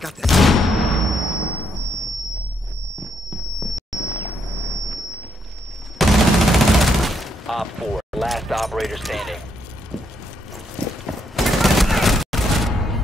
got this. Op 4, last operator standing.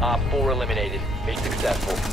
Op 4 eliminated. Be successful.